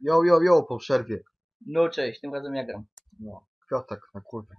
Yo, yo, yo, po przerwie. No cześć, tym razem ja gram. No, kwiatek na kurwę.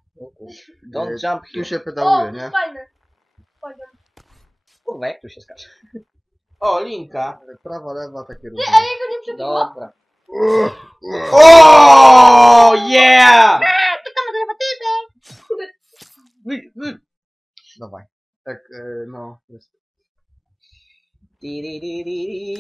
Don't E, jump Tu here. się pedałuje, to nie? jest fajne. Fajne. Kurwa, jak tu się skacze? O, linka. Prawa, lewa, takie różne. a jego nie przebiło? Dobra. O, yeah! Wy, wy. Dawaj. Tak, e, no, jest. Diririri.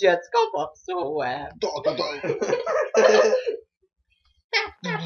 Dziecko popsułem. Do, do, to fajne. Tak, tak,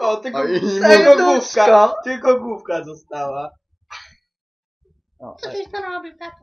o, tylko, Oj, tylko główka. Tylko główka została. O, Co ej. tyś to robił, tato?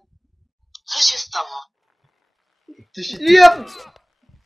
Co się stało? Ty się... Jep!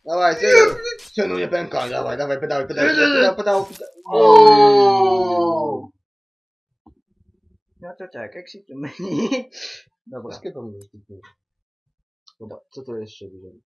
Dawaj, synu. Synu, nie pękaj, dawaj, dawaj, pedały, pedały, pedały, pedały, pedały. O! No to tak, exit menu. Dobra. Wszystkie to możesz kupić. Dobra, co to jeszcze bierzemy?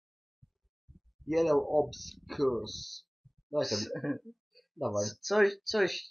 Yellow Obscures. Dawaj sobie. Dawaj. Coś, coś,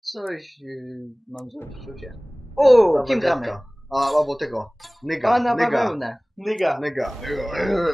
coś yy, mam złe przeczucie. O, kim gramy? A, albo tego. Nyga, Pana nyga. bawełnę. Nyga. Nyga.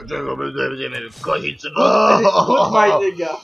Czego będziemy kozić Goodbye, nyga.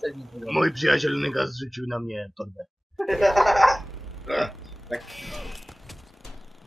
Coś mi było. Mój przyjaciel Nyga zrzucił na mnie torbę.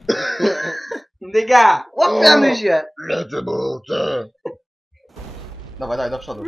Nyga. Łapiamy się! Lecę, bo chcę. Dawaj, dawaj, do przodu.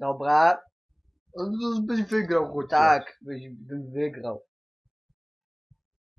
Dobra, No, Byś wygrał chociaż. tak, byś bym wygrał.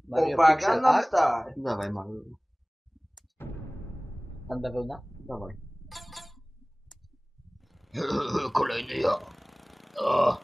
Mario Uwaga, Pixel nam Art, start. Dawaj, Mario. pan bawełna. Dawaj. Kolejny ja. O,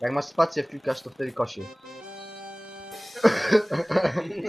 Jak masz spację klikasz, to wtedy kosi.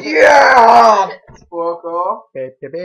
Yeah! Spoko. Pe, pe, pe.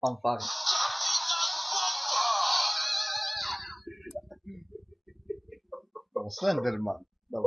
Fanfar. Slenderman.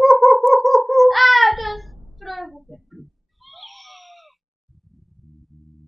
A, to jest trochę głupie.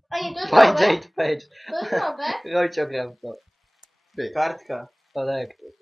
A nie, to jest Find nowe. date page. To jest nowe. Rojcio grał w to. Kartka. Collected.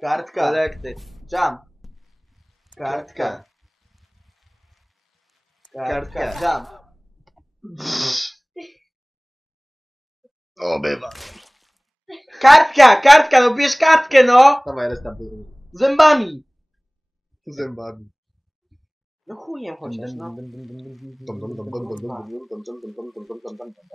Kartka. Collected. Jump. Kartka. Kartka. Kartka. Jump. o bywa. Kartka, kartka, no bierz kartkę, no! Dawaj, restart. Zębami! Zębami. No chujem chociaż, no.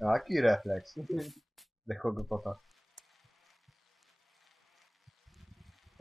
Jaki refleks. Dechłego kota.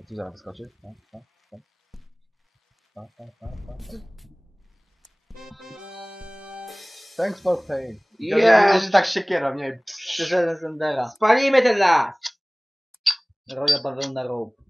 Tu zaraz wyskoczy? Tak, tak, tak. Tak, tak, tak, tak. Thanks for paying. Yeah. że tak się kieram, nie? Przyszedłem z Endera. Spalimy ten las! Roja bawełna rope.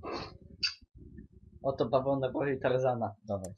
Oto bawełna Bożej Tarzana. Dawaj,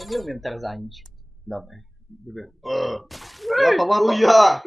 Ja nie umiem tarzanić. dawaj. Łapa, łapa. Uja!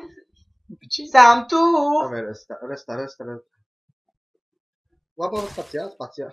Sam tu! Dawaj, resta, resta, resta, resta. Łapa, spacja, spacja.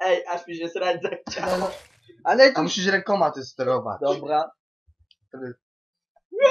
Ej, aż mi się srać zachciało. Ale A musisz rękoma ty sterować. Dobra. Wtedy...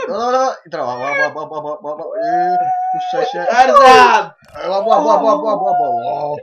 No, no, no. I teraz łap, łap, łap, łap, łap, łap, łap. Yy, Puszczę się. Tarzan! Łap, łap, łap, łap, łap, łap, łap.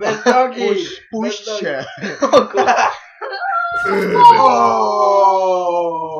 Bez nogi! Puść, puść Bez nogi. się. O kurwa.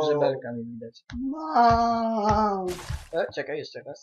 Żeberka mi widać. Wow. E, czekaj, jeszcze raz.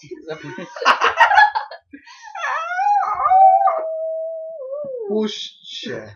Puść się.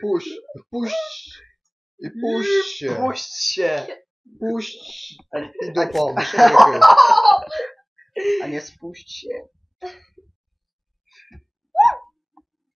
Puść, puść. I puść się. Puść się! Puść. I dupą. A nie spuść się.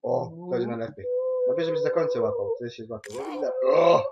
O, to będzie najlepiej. Lepiej, żebyś za końce łapał. Wtedy się złapał. O,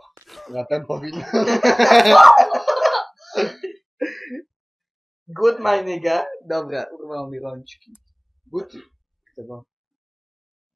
na ten powinno. Good my nigga. Eh? Dobra, urwał mi rączki. Good. Tego.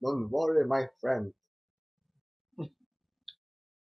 Don't worry my friend.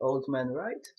Old man, right?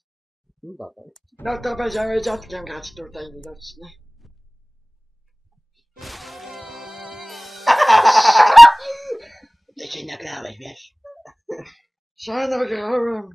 No dawaj. No to będziemy dziadkiem grać tutaj widocznie. Ty się nagrałeś, wiesz? Co nagrałem?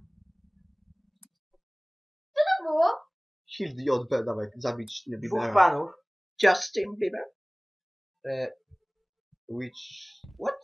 Co to było? Shield JB, dawaj, zabić Dwóch panów. Justin Bieber. E, which... What?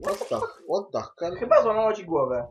What the... What the hell? Chyba złamało ci głowę.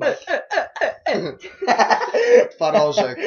Twarożek.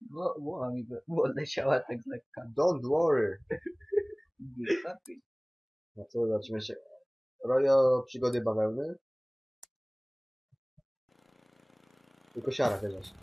Gło- Głowa mi by odleciała tak z lekka. Don't worry. Be happy. No co, zobaczymy się. Rojo przygody bawełny. Tylko siara chociaż.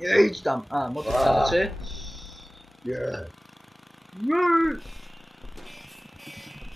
Nie idź tam! A, motyw tarczy. Nie.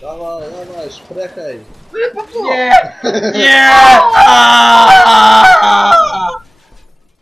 Dawaj, dawaj, szprechej. Nie! Nie!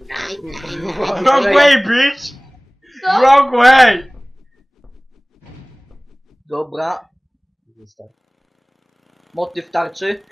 Wrong way, bitch! Wrong way! Dobra. Motyw tarczy.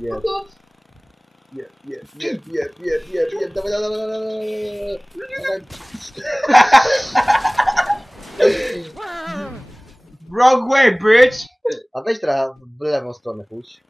Nie, Nie, nie, nie, nie, nie, nie, nie, dawaj, dawaj, dawaj, dawaj, dawaj. Wrong way, bitch! A weź trochę w lewą stronę pójdź.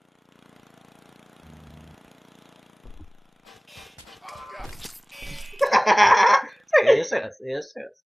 Czekaj, jeszcze raz, jeszcze raz.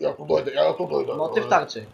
Ja tu dojdę, ja tu dojdę. Motyw tarczy.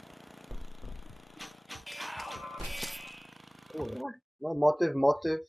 No motyw, motyw.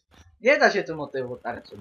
Nie da się tu motywu tarczy.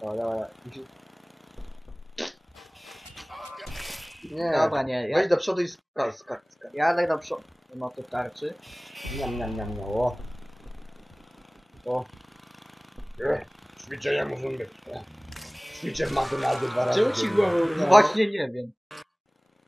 O, dawaj, dawaj. Musi- Nie. Dobra, nie. Ja, Weź do przodu i skacz, skacz. jadę do przodu. Motyw tarczy. Niam, niam, niam, niam. O. O. Nie, Ćwiczenia muszą być. Ćwiczę w McDonaldzie dwa razy. Czemu ci dziennie. głowę No urwało? właśnie nie wiem.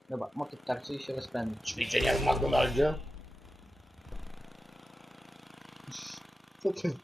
Dobra, motyw tarczy i się rozpędzi. Ćwiczenia w McDonaldzie? Co ty?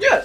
Nie!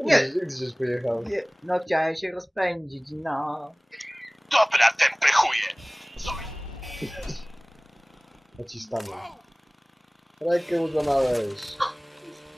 Nie. Gdzie żeś pojechał? Nie, no chciałem się rozpędzić, no. Dobra, tępy chuje. Naciskamy. Rękę mu złamałeś.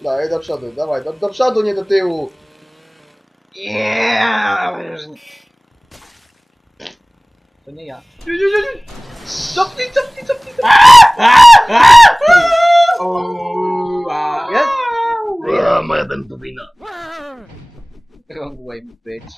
Dawaj do przodu, dawaj, do, do przodu, nie do tyłu. Yeah! To nie ja. Cofnij, cofnij, cofnij! O. Jest? Ja, moja wędrowina. Wrong way, bitch.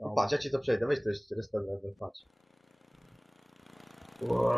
No, patrz, ja ci to przejdę, weź to jeszcze restaurację, patrz. Ło.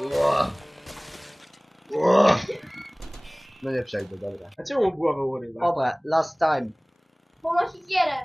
Ło. Ło. No nie przejdę, dobra. A czemu mu głowę urywa? Dobra, last time. Bo ma sikierę.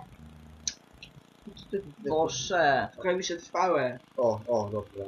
Proszę. Trochę mi się trwałe. O, o, dobra.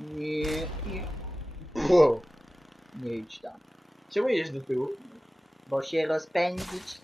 Nie, nie, Wow. Nie idź tam. Czemu jedziesz do tyłu? Bo się rozpędzić.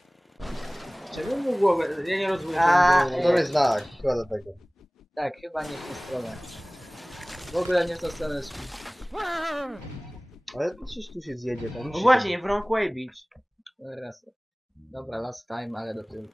Czemu mu głowę... Ja nie rozumiem. A, czemu. To jest znak, chyba do tego. Tak, chyba nie w tą stronę. W ogóle nie w tą stronę. Ale przecież tu się zjedzie, tam No właśnie, wrong way, bitch. Raz. Dobra, last time, ale do tyłu.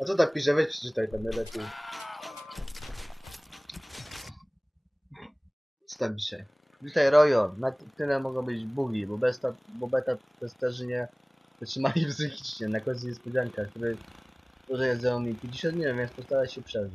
A co tak pisze? Weź przeczytaj tam lepiej. Co tam pisze? Witaj Rojo, na ty- tyle mogą być bugi, bo, besta, bo beta testerzy nie wytrzymali psychicznie. Na końcu niespodzianka, który może jest za mi 50 dni, więc postaraj się przeżyć.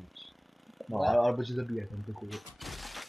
No, al- albo cię zabiję ten tychu.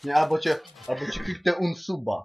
Nie, albo cię, albo cię kliknę unsuba.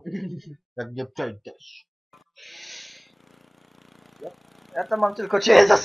Jak nie przejdziesz. Ja to mam tylko cię za.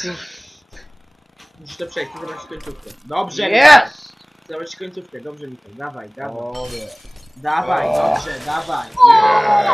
Musisz to przejść, chcę zobaczyć końcówkę. Dobrze, Jest! Chcę zobaczyć końcówkę, dobrze Michał, dawaj, dawaj. O, nie. Dawaj, dobrze, dawaj.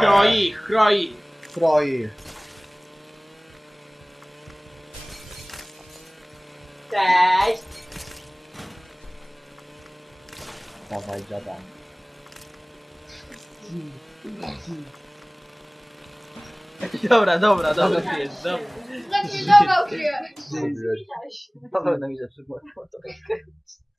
Chroi, chroi. Kroi. Cześć. Dawaj, dziadam. Dobra, dobra, dobra, jest, dobra. Nie dogał się. Na pewno mi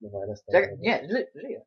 Dawaj. Czekaj, nie, ży, żyję.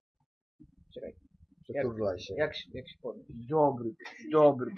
Czekaj, Przeturlaj się. jak, się- jak się podnieść? Dobry, dobry.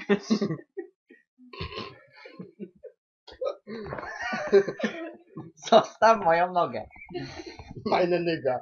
Zostaw moją nogę. Fajne nyga.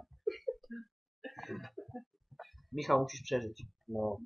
Michał, musisz przeżyć. No.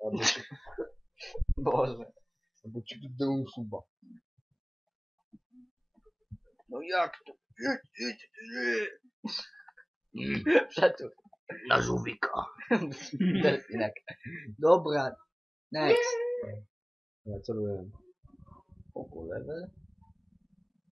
Albo Boże. albo ci unsuba. No jak to? Przetuł. Na żółwika. Delfinek. Dobra. Next. Ja co byłem? Poku level.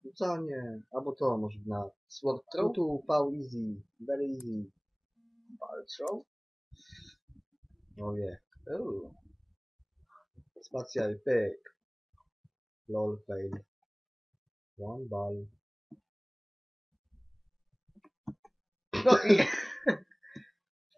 Rzucanie. Albo to może na Sword throw. tu, V easy. Very easy. Ball throw. Yeah. Ooh. Spacja i pyk. Lol fail. One ball. No i...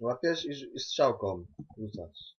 Łapiesz i, i strzałką rzucasz.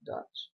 Dodge.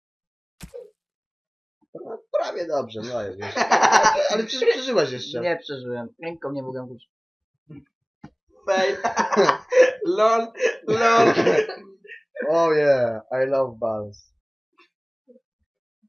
No, prawie dobrze, no ale wiesz. Ale przecież przeżyłaś jeszcze. Nie przeżyłem. Ręką nie mogłem ruszyć. Fail. lol, lol. Oh yeah, I love balls.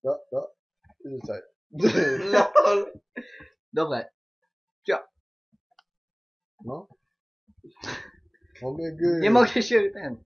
No, no. Rzucaj. Lol. Dobra. No. Omega. Nie mogę się ten.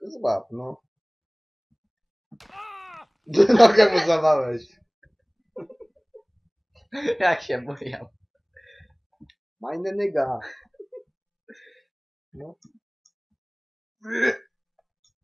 Złap, no. Nogę mu zawałeś. Jak się bujał. Majny nyga. No.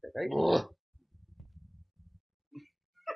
Czekaj.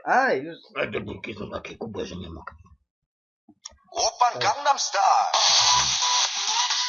A, już. Ale te górki są takie kubłe, że nie mogę. Łopan Gangnam Star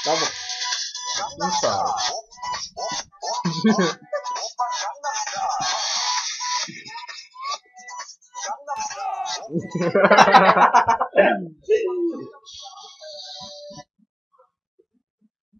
Dobra. Não sabe.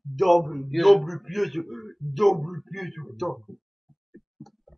Dobry, dobry piesiu, dobry piesiu, dobry.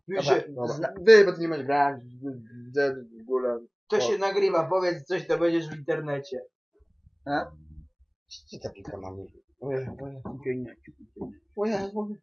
Wiecie, zna- Wy, bo ty nie masz brać, w ogóle. to się nagrywa, powiedz coś, to będziesz w internecie. A? Gdzie ta piłka ma mnie? Taki kanał. Oje, oje. Oje, oje.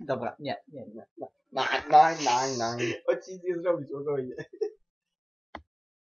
Dobra, nie, nie, nie. Nine, nine, nine, nine. Chodź nic nie zrobić, spokojnie.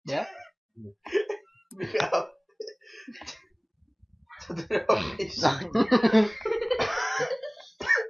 Nie? Michał. Co ty robisz?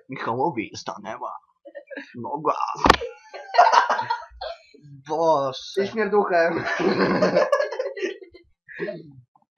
Michałowi stanęła noga. Boże. Ty śmierduchem.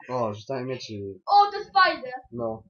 O, rzucałem mieczy. O, to spider. No.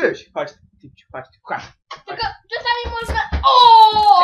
Cześć, chodź, ty, chodź, chodź. Tylko czasami można... O!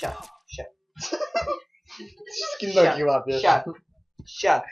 Siad, siad, Wszystkim nogi łapiesz. siad, siad.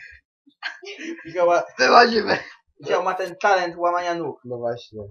Michała, Wychodzimy. Michał ma ten talent łamania nóg. No właśnie.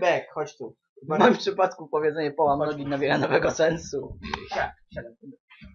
Back, chodź tu. W moim przypadku powiedzenie połam nogi nabiera nowego sensu. Siad, siad.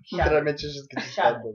Siad. Które mieczy wszystkie ci Siad. spadną.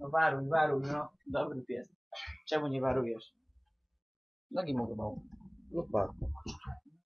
No waruj, waruj, no. Dobry pies. Czemu nie warujesz? Nogi mu chyba. No patrz.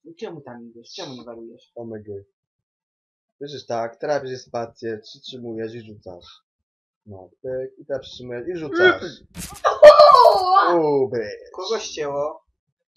No Czemu tam idziesz? Czemu nie warujesz? Omega. Wiesz, tak, teraz bierzesz spację, przytrzymujesz i rzucasz. No, pyk, i teraz przytrzymujesz i rzucasz. O! Uuu, bry. Kogo ścięło?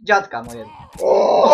Dziadka moje. O!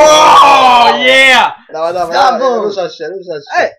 yeah! Dawaj, dawaj, dawaj, ruszasz się, ruszasz się. Ej!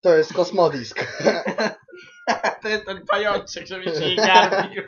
To jest kosmodisk. To jest ten pajączek, żeby się nie garbił.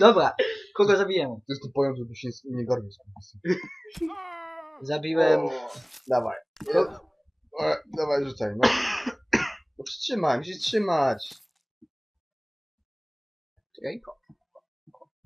Dobra, kogo zabijemy? To jest tu powiem, żeby się nie garbił. Zabiłem. Dawaj. No, o, dawaj, rzucaj, no. No przytrzymaj, musisz trzymać. Czekaj.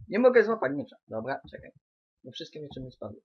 Nie mogę złapać miecza. Dobra, czekaj. No wszystkie miecze mi spadły.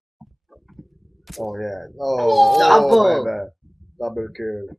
O nie, o, Double! o, baby. Double kill.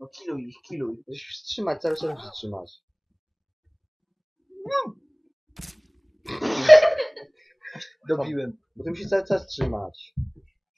No kiluj ich, kiluj. Musisz wstrzymać, cały czas musisz trzymać. Dobiłem. Bo ty musisz cały czas trzymać.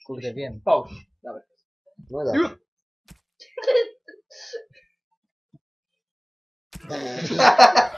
Kurde, wiem. Połóż. No dobra.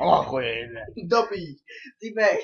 O cholera. Dobij. Tibek.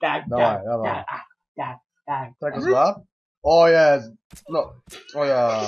Tak, Dawaj, tak, dawaj. tak, tak, tak. Tak zła? O jest! No, o ja.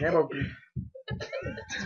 Nie bo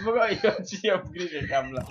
Spokojnie, on ci nie obgryzie kabla.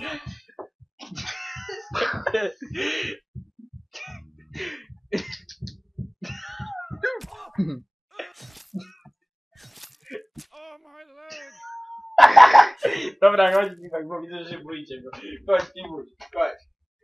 Dobra, chodź Piwak, bo widzę, że się boicie go. Chodź, Piwuś, chodź.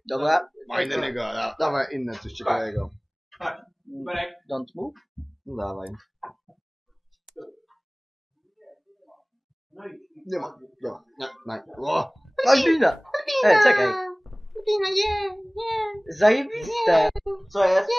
Dobra, Fajne nega, da. Dawaj inne coś ciekawego. Berek. don't move. No dawaj. No i... Nie ma. Dobra. Nie, nie. O! Albina! Ej, czekaj. Zajebiste! Co jest?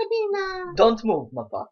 Albina! Don't move, mapa.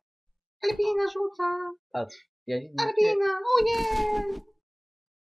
Albina rzuca! Patrz. Ja nie, nie, Albina! O nie!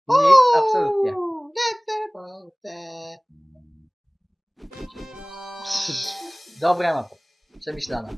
Nic, absolutnie. Dobra mapa. Przemyślana.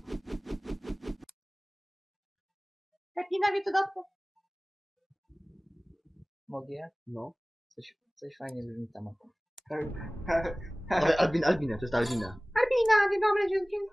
Albina wie co dobre. Mogę? No. Coś, coś fajnie brzmi ta mapa. Dawaj Albin, Albinę, to jest Albina. Albina, dzień dobry, dzień dobry.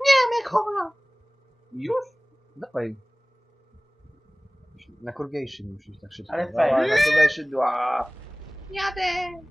Nie, Mekola! Już? Dawaj. Na kurwiejszy musisz tak szybko. Ale Dawaj, fajnie. Na kurwiejszy, dła. Jadę!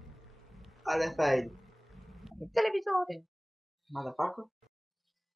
Ale fail. Telewizory! Motherfucker?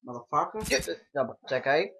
Motherfucker? Dobra, czekaj.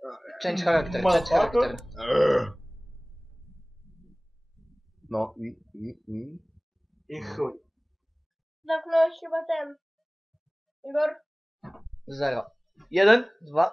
Change character, change character. Eee. No, i, i, i. I chuj. Zamknąłeś chyba ten. Igor? Zero. Jeden, dwa,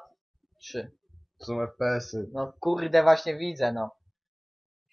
trzy. To są FPS-y. No kurde, właśnie widzę, no.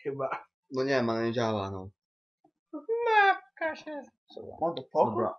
Chyba. No nie ma, nie działa, no. Matka się. Motherfucker? Dobra.